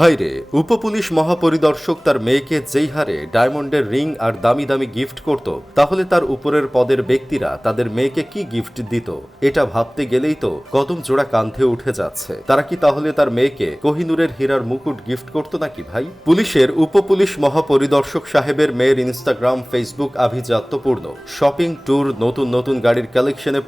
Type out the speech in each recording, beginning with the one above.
ভাইরে উপপুলিশ মহাপরিদর্শক তার মেয়েকে যেই হারে ডায়মন্ডের রিং আর দামি দামি গিফট করত। তাহলে তার উপরের পদের ব্যক্তিরা তাদের মেয়েকে কি গিফট দিত? এটা ভাবতে গেলেই তো কদম জোড়া কান্ধে উঠে যাচ্ছে। তারা কি তাহলে তার মেয়েকে কোহিনুরের হীরার মুকুট গিফট করতো নাকি ভাই? পুলিশের উপপুলিশ মহাপরিদর্শক সাহেবের মেয়ের ইনস্টাগ্রাম, ফেসবুক আভিজাত্যপূর্ণ। শপিং ট্যুর, নতুন নতুন গাড়ির কালেকশনে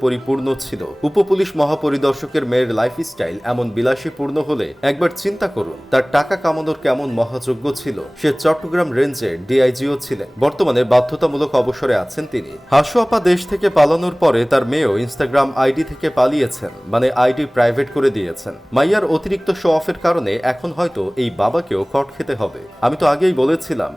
পরিপূর্ণ ছিল। উপপুলিশ মহাপরিদর্শকের মেয়ের লাইফস্টাইল এমন বিলাসীপূর্ণ হলে একবার চিন্তা করুন, তার টাকা কামানোর কেমন মহাযোগ্য ছিল? সে চট্টগ্রাম রেঞ্জে ডিআইজিও ছিলেন। বর্তমানে বাধ্যতামূলক অবসরে আছেন তিনি। হাসু আপা দেশ থেকে পালানোর পরে তার মেয়েও ইনস্টাগ্রাম আইডি থেকে পালিয়েছেন মানে আইডি প্রাইভেট করে দিয়েছেন। মাইয়ার অতিরিক্ত শো অফের কারণে এখন হয়তো এই বাবাকেও কট খেতে হবে। আমি তো আগেই বলেছিলাম,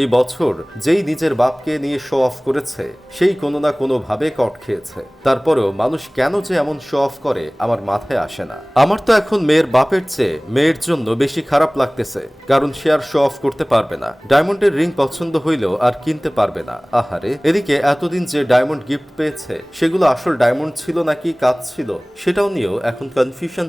এই বছর যেই নিজের বাপকে নিয়ে শো অফ করেছে, সেই কোনো না কোনো ভাবে কট খেয়েছে। তারপরেও মানুষ কেন যে এমন শো অফ করে, আমার মাথায় আসে না। আমার তো এখন মেয়ের বাপের চেয়ে মেয়ের জন্য বেশি খারাপ লাগতেছে কারণ সে আর শো অফ করতে পারবে না। ডায়মন্ডের রিং পছন্দ হইলেও আর কিনতে পারবে না। আহারে, এদিকে এতদিন যে ডায়মন্ড গিফট পেয়েছে, সেগুলো আসল ডায়মন্ড ছিল নাকি কাজ ছিল, সেটাও নিয়েও এখন কনফিউশন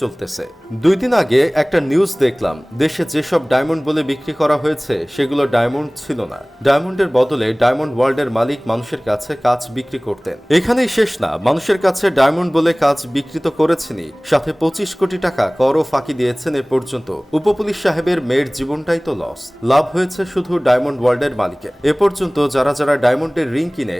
চলতেছে। দুই দিন আগে একটা নিউজ দেখলাম, দেশে যেসব ডায়মন্ড বলে বিক্রি করা হয়েছে, সেগুলো ডায়মন্ড ছিল না। ডায়মন্ডের বদলে ডায়মন্ড ওয়ার্ল্ডের মালিক মানুষের কাছে কাজ বিক্রি করতেন। এখানেই শেষ না, মানুষের কাছে ডায়মন্ড বলে কাজ বিকৃত করেছেনই। সাথে পঁচিশ কোটি টাকা করও ফাঁকি দিয়েছেন এ পর্যন্ত। উপপুলিশ সাহেবের মেয়ের জীবনটাই তো লস লাভ হয়েছে শুধু ডায়মন্ড ওয়ার্ল্ডের মালিকের। এ পর্যন্ত যারা যারা ডায়মন্ডের রিং কিনে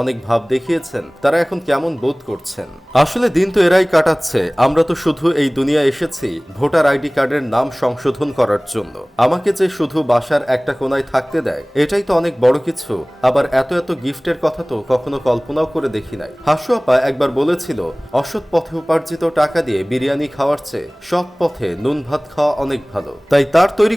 অনেক ভাব দেখিয়েছেন, তারা এখন কেমন বোধ করছেন? আসলে দিন তো এরাই কাটাচ্ছে, আমরা তো শুধু এই দুনিয়া এসেছি ভোটার আইডি কার্ডের নাম সংশোধন করার জন্য। আমাকে যে শুধু বাসার একটা কোনায় থাকতে দেয়, এটাই তো অনেক বড় কিছু। আবার এত এত গিফটের কথা তো কখনো কল্পনাও করে দেখি নাই। হাসু আপা একবার বলেছিল, অসৎ পথে উপার্জিত টাকা দিয়ে বিরিয়ানি খাওয়ার চেয়ে সৎ পথে নুন ভাত খাওয়া অনেক ভালো। তাই তার তৈরি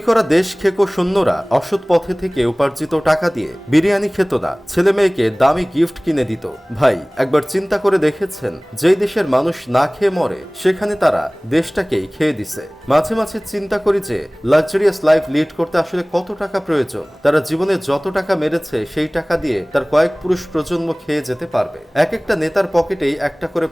করা দেশ খেকো সৈন্যরা অসৎ পথে থেকে উপার্জিত টাকা দিয়ে বিরিয়ানি খেত না। ছেলে মেয়েকে দামি গিফট কিনে দিত। ভাই, একবার চিন্তা করে দেখেছেন? যেই দেশের মানুষ না খেয়ে মরে, সেখানে তারা দেশটাকেই খেয়ে দিছে। মাঝে মাঝে চিন্তা করি যে লাক্সারিয়াস লাইফ লিড করতে আসলে কত টাকা প্রয়োজন? তারা জীবনে যত টাকা মেরেছে, সেই টাকা দিয়ে তার কয়েক পুরুষ প্রজন্ম খেয়ে যেতে পারবে। এক একটা নেতার পকেটেই একটা করে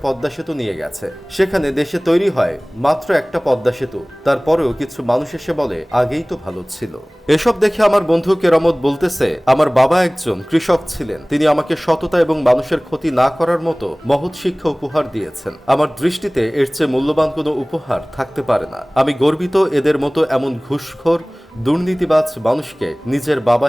পদ্মা সেতু নিয়ে গেছে। সেখানে দেশে তৈরি হয় মাত্র একটা পদ্মা সেতু। তারপরেও কিছু মানুষ এসে বলে আগেই তো ভালো ছিল। এসব দেখে আমার বন্ধু কেরামত বলতেছে, আমার বাবা একজন কৃষক ছিলেন। তিনি আমাকে সততা এবং মানুষের ক্ষতি না করার মতো মহৎ শিক্ষা উপহার দিয়েছেন। আমার দৃষ্টিতে এর চেয়ে মূল্যবান কোনো উপহার থাকতে পারে না। আমি গর্বিত এদের মতো এমন ঘুষখোর, দুর্নীতিবাজ মানুষকে নিজের বাবা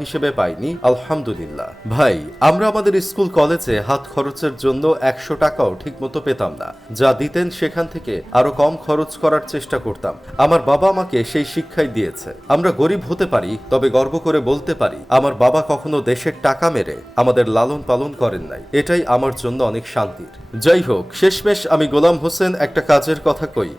হিসেবে পাইনি। আলহামদুলিল্লাহ। ভাই, আমরা আমাদের স্কুল কলেজে হাত খরচের জন্য একশো টাকাও ঠিক মতো পেতাম না। যা দিতেন সেখান থেকে আরও কম খরচ করার চেষ্টা করতাম। আমার বাবা আমাকে সেই শিক্ষাই দিয়েছে। আমরা গরিব হতে পারি, তবে গর্ব করে বলতে পারি, আমার বাবা কখনো দেশের টাকা মেরে আমাদের লালন পালন করেন নাই। এটাই আমার জন্য অনেক শান্তির। যাই হোক, শেষমেশ আমি গোলাম হোসেন একটা কাজের কথা কই।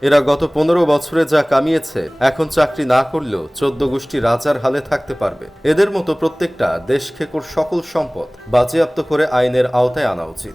এরা গত পনেরো বছরে যা কামিয়েছে, এখন চাকরি না করলেও চোদ্দ গোষ্ঠী রাজার হালে থাকতে পারবে। এদের মতো প্রত্যেকটা দেশ খেকোর সকল সম্পদ বাজেয়াপ্ত করে আইনের আওতায় আনা উচিত।